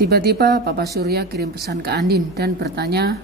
Tiba-tiba Papa Surya kirim pesan ke Andin dan bertanya,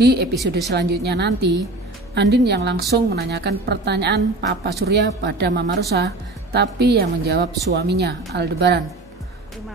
Di episode selanjutnya nanti, Andin yang langsung menanyakan pertanyaan Papa Surya pada Mama Rosa, tapi yang menjawab suaminya, Aldebaran.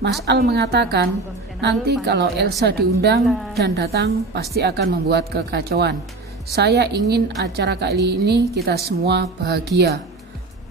Mas Al mengatakan, nanti kalau Elsa diundang dan datang pasti akan membuat kekacauan. Saya ingin acara kali ini kita semua bahagia.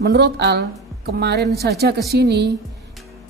Menurut Al, kemarin saja ke sini,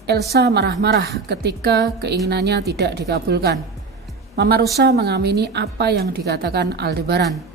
Elsa marah-marah ketika keinginannya tidak dikabulkan. Mama Rosa mengamini apa yang dikatakan Aldebaran.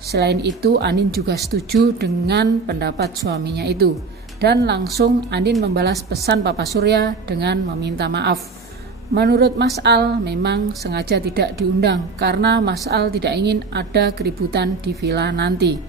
Selain itu, Andin juga setuju dengan pendapat suaminya itu. Dan langsung Andin membalas pesan Papa Surya dengan meminta maaf. Menurut Mas Al, memang sengaja tidak diundang karena Mas Al tidak ingin ada keributan di villa nanti.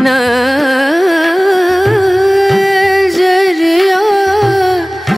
Nah.